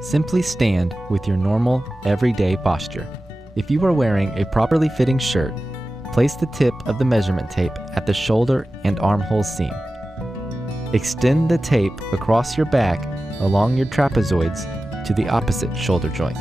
Simply stand with your normal, everyday posture. If you are wearing a properly fitting shirt, place the tip of the measurement tape at the shoulder and armhole seam. Extend the tape across your back along your trapezoids to the opposite shoulder joint.